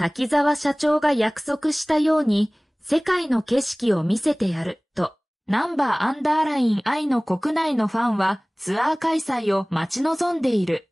滝沢社長が約束したように世界の景色を見せてやると、ナンバーアンダーライン I の国内のファンはツアー開催を待ち望んでいる。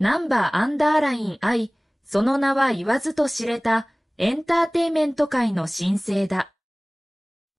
ナンバーアンダーライン I、その名は言わずと知れたエンターテイメント界の新星だ。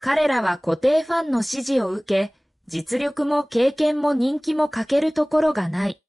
彼らは固定ファンの支持を受け、実力も経験も人気も欠けるところがない。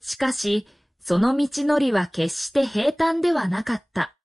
しかし、その道のりは決して平坦ではなかった。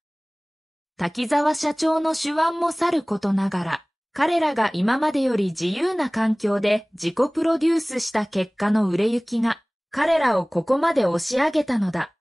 滝沢社長の手腕もさることながら、彼らが今までより自由な環境で自己プロデュースした結果の売れ行きが、彼らをここまで押し上げたのだ。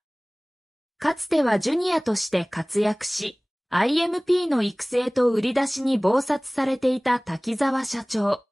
かつてはジュニアとして活躍し、IMP の育成と売り出しに忙殺されていた滝沢社長。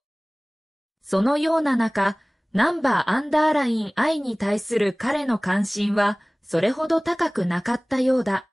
そのような中、ナンバーアンダーライン I に対する彼の関心は、それほど高くなかったようだ。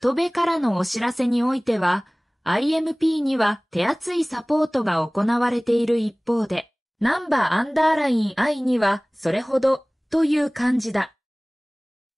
戸部からのお知らせにおいては、IMP には手厚いサポートが行われている一方で、ナンバーアンダーライン I にはそれほどという感じだ。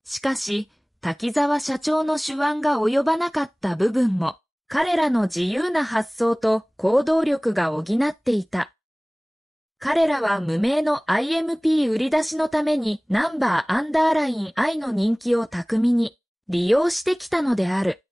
しかし、滝沢社長の手腕が及ばなかった部分も、彼らの自由な発想と行動力が補っていた。彼らは無名の IMP 売り出しのためにナンバーアンダーライン I の人気を巧みに利用してきたのである。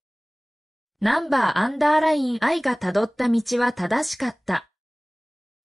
ナンバーアンダーライン I が辿った道は正しかった。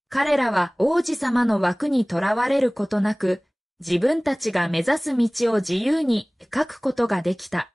彼らは王子様の枠にとらわれることなく、自分たちが目指す道を自由に書くことができた。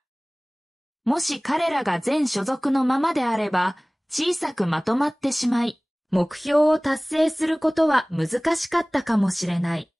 もし彼らが全所属のままであれば、小さくまとまってしまい、目標を達成することは難しかったかもしれない。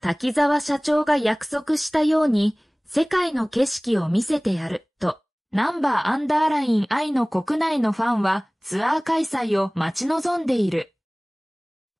滝沢社長が約束したように、世界の景色を見せてやる、とナンバーアンダーライン I の国内のファンはツアー開催を待ち望んでいる。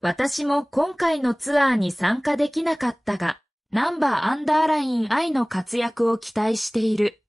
私も今回のツアーに参加できなかったが、ナンバーアンダーライン I の活躍を期待している。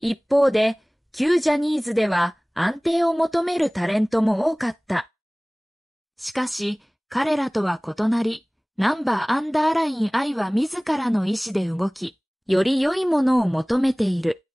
一方で、旧ジャニーズでは安定を求めるタレントも多かった。しかし、彼らとは異なり、ナンバーアンダーライン I は自らの意志で動き、より良いものを求めている。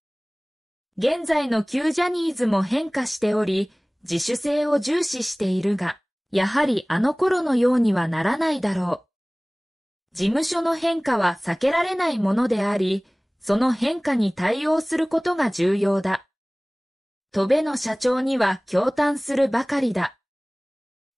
現在の旧ジャニーズも変化しており、自主性を重視しているが、やはりあの頃のようにはならないだろう。事務所の変化は避けられないものであり、その変化に対応することが重要だ。戸部の社長には驚嘆するばかりだ。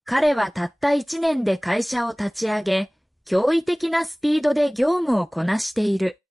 彼はたった一年で会社を立ち上げ、驚異的なスピードで業務をこなしている。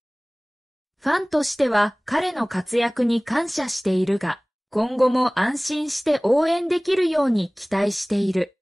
ファンとしては彼の活躍に感謝しているが、今後も安心して応援できるように期待している。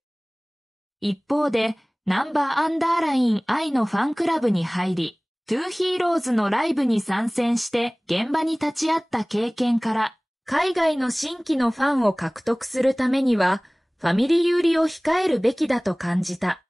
一方で、ナンバーアンダーライン I のファンクラブに入り、 to HEROes のライブに参戦して現場に立ち会った経験から、海外の新規のファンを獲得するためには、ファミリー売りを控えるべきだと感じた。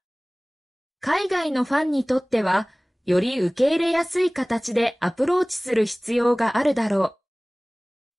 海外のファンにとっては、より受け入れやすい形でアプローチする必要があるだろう。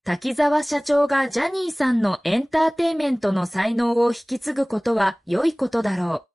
滝沢社長がジャニーさんのエンターテイメントの才能を引き継ぐことは良いことだろ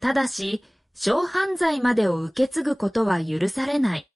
う。ただし、小犯罪までを受け継ぐことは許されない。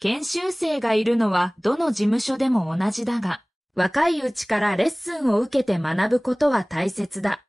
研修生がいるのはどの事務所でも同じだが、若いうちからレッスンを受けて学ぶことは大切だ。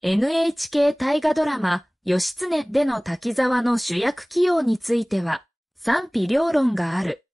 NHK 大河ドラマ義経での滝沢の主役起用については賛否両論がある。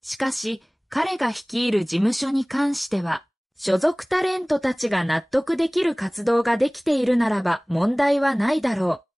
しかし、彼が率いる事務所に関しては、所属タレントたちが納得できる活動ができているならば問題はないだろう。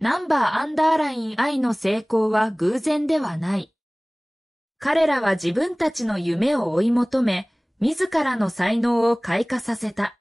ナンバーアンダーライン I の成功は偶然ではない。彼らは自分たちの夢を追い求め、自らの才能を開花させた。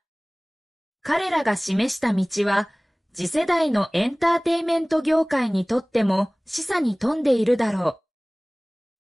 彼らが示した道は次世代のエンターテイメント業界にとっても示唆に富んでいるだろう。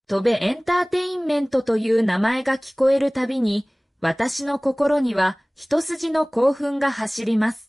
飛べエンターテインメントという名前が聞こえるたびに、私の心には一筋の興奮が走ります。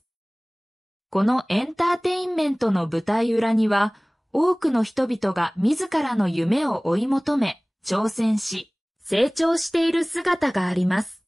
このエンターテインメントの舞台裏には、多くの人々が自らの夢を追い求め、挑戦し、成長している姿があります。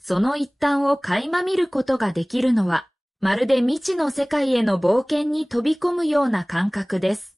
その一端を垣間見ることができるのは、まるで未知の世界への冒険に飛び込むような感覚です。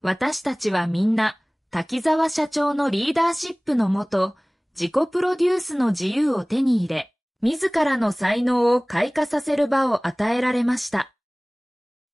私たちはみんな、滝沢社長のリーダーシップのもと、自己プロデュースの自由を手に入れ、自らの才能を開花させる場を与えられました。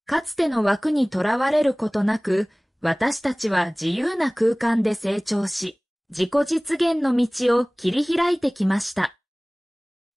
かつての枠にとらわれることなく、私たちは自由な空間で成長し、自己実現の道を切り開いてきました。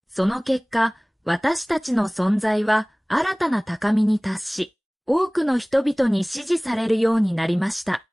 その結果、私たちの存在は新たな高みに達し、多くの人々に支持されるようになりました。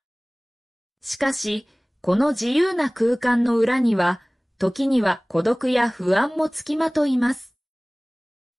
しかし、この自由な空間の裏には、時には孤独や不安もつきまといます。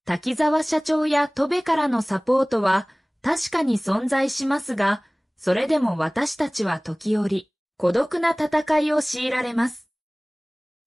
滝沢社長や戸部からのサポートは確かに存在しますが、それでも私たちは時折、孤独な戦いを強いられます。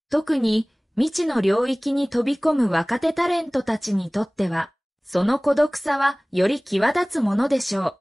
特に未知の領域に飛び込む若手タレントたちにとっては、その孤独さはより際立つものでしょう。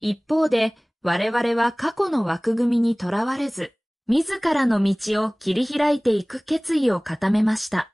一方で、我々は過去の枠組みにとらわれず、自らの道を切り開いていく決意を固めました。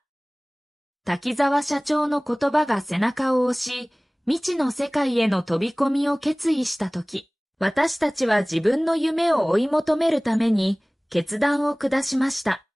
滝沢社長の言葉が背中を押し、未知の世界への飛び込みを決意したとき、私たちは自分の夢を追い求めるために決断を下しました。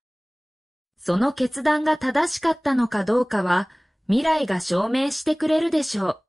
その決断が正しかったのかどうかは未来が証明してくれるでしょう。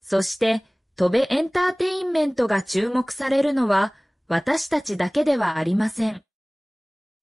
そして、戸部エンターテインメントが注目されるのは私たちだけではありません。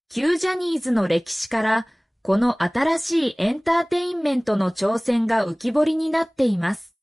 旧ジャニーズの歴史からこの新しいエンターテインメントの挑戦が浮き彫りになっています。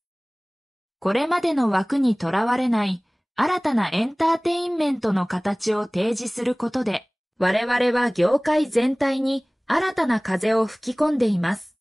これまでの枠にとらわれない新たなエンターテインメントの形を提示することで、我々は業界全体に新たな風を吹き込んでいます。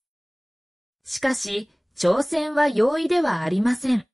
しかし、挑戦は容易ではありません。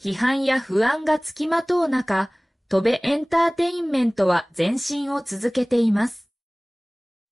批判や不安がつきまとう中、戸部エンターテインメントは前進を続けています。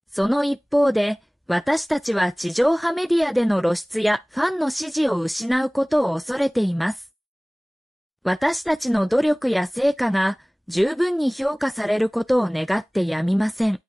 その一方で、私たちは地上波メディアでの露出やファンの支持を失うことを恐れています。私たちの努力や成果が十分に評価されることを願ってやみません。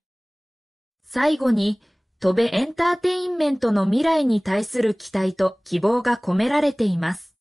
最後に、戸部エンターテインメントの未来に対する期待と希望が込められています。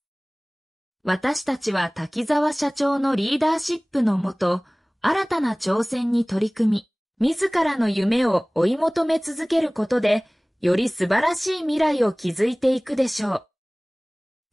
私たちは滝沢社長のリーダーシップのもと、新たな挑戦に取り組み、自らの夢を追い求め続けることで、より素晴らしい未来を築いていくでしょう。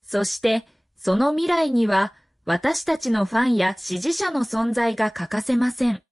そして、その未来には、私たちのファンや支持者の存在が欠かせません。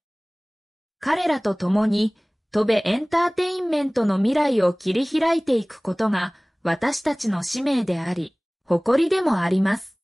彼らと共に、戸部エンターテインメントの未来を切り開いていくことが私たちの使命であり、誇りでもあります。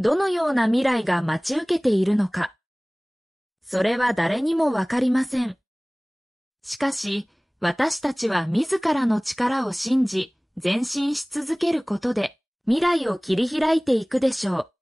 どのような未来が待ち受けているのか。それは誰にもわかりません。しかし、私たちは自らの力を信じ、前進し続けることで、未来を切り開いていくでしょう。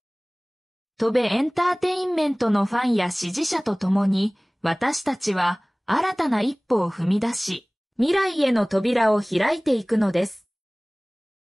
戸部エンターテインメントのファンや支持者と共に、私たちは新たな一歩を踏み出し、未来への扉を開いていくのです。